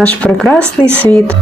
Наш прекрасний світ.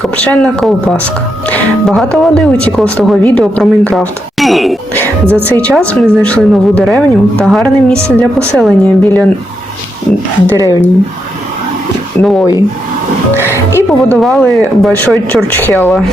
Копчена ковбаска. Багато води утікло з того відео про Майнкрафт. За цей час ми знайшли нову деревню та гарне місце для поселення біля деревні нової. І побудували Большой Чорчхела.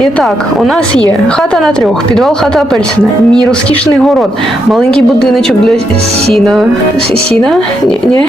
І так, у нас є хата на трьох, підвал хата апельсина, мій розкішний город, маленький будиночок для сіна. Сіна? Ні. ні.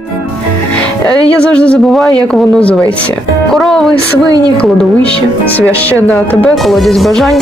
Е, Я завжди забуваю, як воно зветься. Корови, свині, кладовище, священна АТБ, колодязь бажань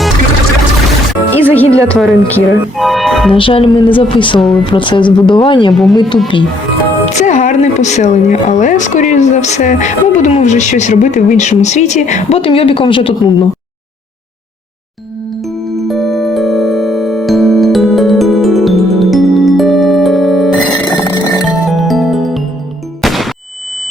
і загін для тварин Кіри. На жаль, ми не записували процес будування, бо ми тупі. Це гарне поселення, але, скоріш за все, ми будемо вже щось робити в іншому світі, бо тим йобіком вже тут нудно.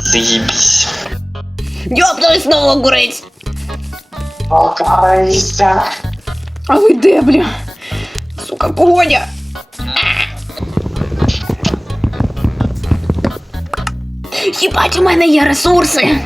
Заебись. Йопнули знову огурець. Алкоголиста. А ви де, бля? Сука, погодя. Хібать, у мене є ресурси.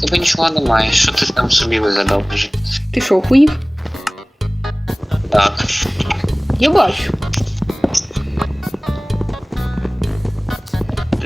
Тебе нічого немає, що ти там собі вигадав вже. Ти що, хуїв? Так. Я бачу.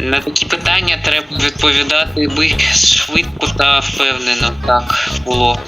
На такі питання треба відповідати би швидко та впевнено. Так було.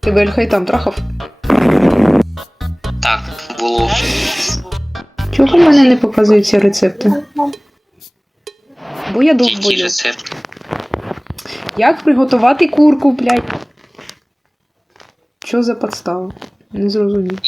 Тебе Ельхай там трахав. Так було. Чого в мене не показуються рецепти? Бо я довбою. рецепт? Як приготувати курку, блядь? Що за подстава? Не зрозумів.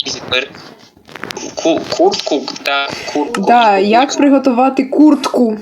Ку- куртку та куртку. Да, як приготувати куртку?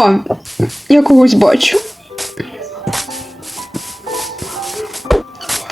О, я когось бачу.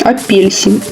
Апельсин.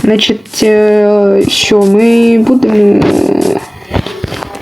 Значить, е, що ми будемо.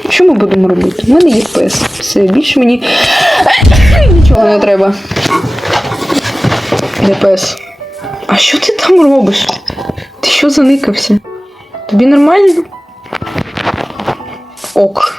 Що ми будемо робити? У мене є пес. Все, більше мені нічого не треба. Де пес? А що ти там робиш? Ти що заникався? Тобі нормально? Ок.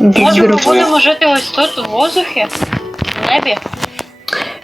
Може, ми будемо жити ось тут, у воздухі, в небі.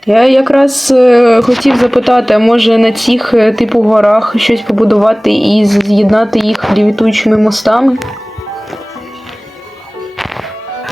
Я якраз е, хотів запитати, а може на цих е, типу горах щось побудувати і з'єднати їх лівітуючими мостами?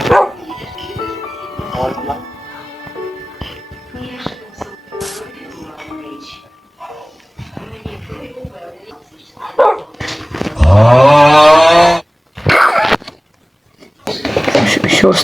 Що,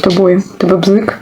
тобою? Тебе бзик?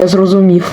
Я зрозумів.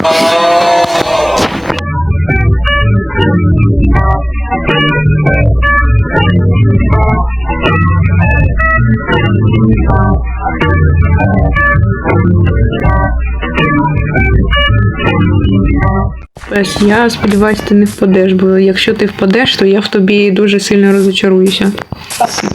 Пес, я сподіваюся, ти не впадеш, бо якщо ти впадеш, то я в тобі дуже сильно розочаруюся.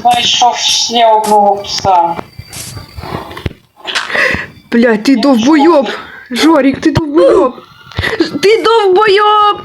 Знайшов ще одного пса. Блядь, ти довбойоб! Жорік, ти довбойоб! Ти довбойоб!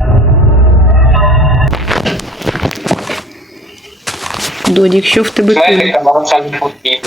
Додік, що в тебе кинути?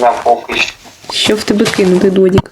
Не поки що. Що в тебе кинути, Додік?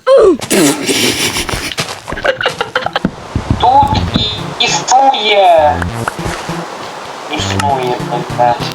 Існує.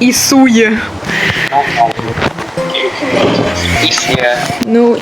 Існує. Ісує. Ну, Існує. Ну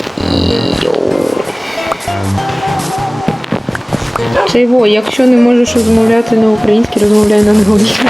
Це його, якщо не можеш розмовляти на українській, розмовляй на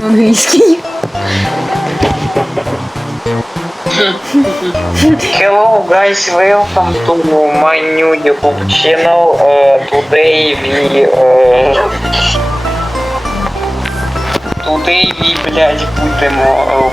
англійській. Hello guys, welcome to my new YouTube channel. Uh, today we uh, Today we, блядь, будем, э,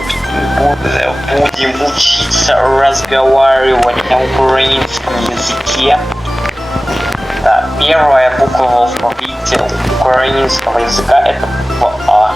буд- будем учиться разговаривать на украинском языке. Да, первая буква в алфавите украинского языка это буква А.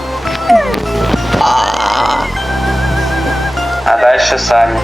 А дальше сами.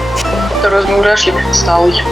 Ти розмовляєш як сталий.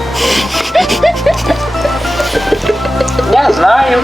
Я знаю.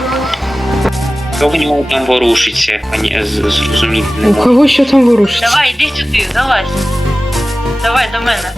Що в нього там ворушиться, з- зрозуміти не У можу. кого що там ворушиться? Давай, іди сюди, залазь. Давай до мене.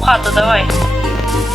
У хату давай.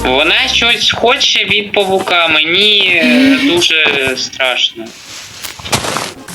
Вона щось хоче від павука, мені е, дуже страшно.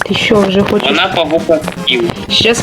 Ти що вже хочеш? Вона павука хотіла. Щас.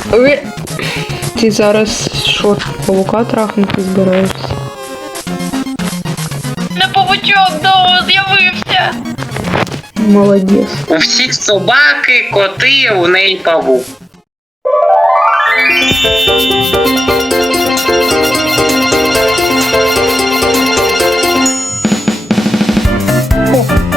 Ти зараз що, павука трахнути збираєшся? Не павучок знову з'явився. Молодець. У всіх собаки, коти, у неї павук.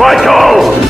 Michael!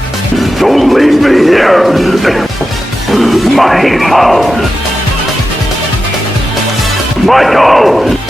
Don't leave me here! Michael! Michael!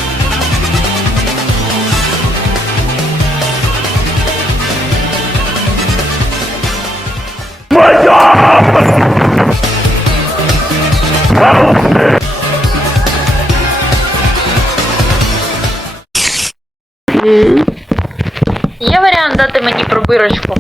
Пробирочку?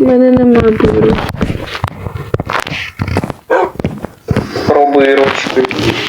У мене немає бурю. Пробирочки.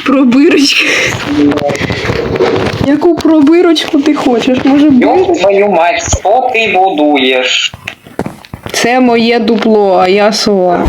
Пробирочки. Яку пробирочку ти хочеш? Може Йоп бир? твою мать, що ти будуєш? Це моє дупло, а я сова.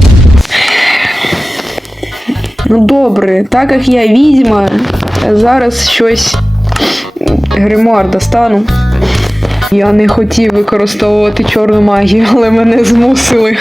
Ну добре, так як я відьма, зараз щось гримуар достану. Я не хотів використовувати чорну магію, але мене змусили.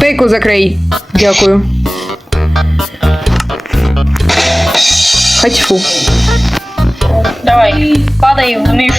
Пейку закрий. Дякую. Хачфу. Давай, падай вниз.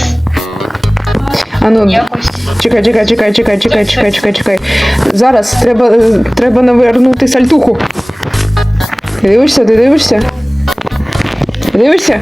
А ну, Якось. чекай, чекай, чекай, чекай, чекай, чекай, чекай, чекай. Зараз треба, треба навернути сальтуху. Ти дивишся, ти дивишся? Ти дивишся?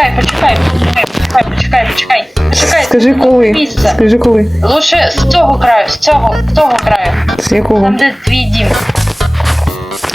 Почекай, почекай, почекай, почекай, почекай, почекай. Почекай. Скажи коли. Місце. Скажи коли. Лучше з цього краю, з цього, з цього краю. З якого? Там, де твій дім.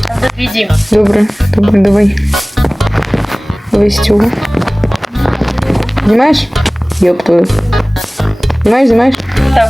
Там, де твій дім. Добре, добре, давай. Давай з цього. Знімаєш? Йоп твою. Знімаєш, знімаєш? Так.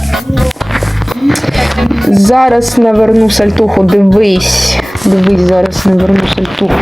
Зараз наверну сальтуху, дивись. Дивись, зараз наверну сальтуху.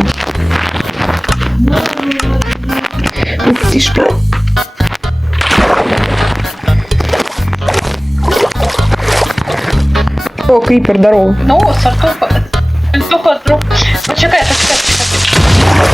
Ух ти ж. О, кріпер, здорово. Ну, сартуха. Сартуха, друг. Почекай, почекай, почекай.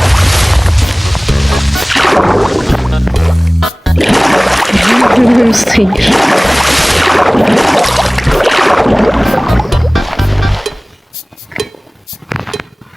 Він стоїш.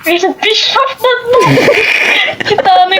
Він пішов на дно. Титани.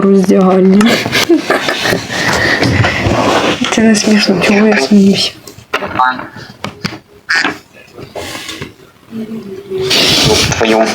роздягальня. Це не смішно, чого я сміюся. Твою.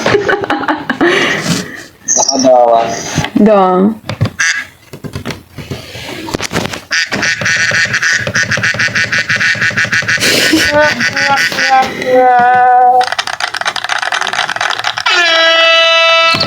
Загадала. Да.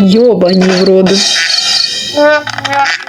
Ёбани в роду. Yeah, yeah.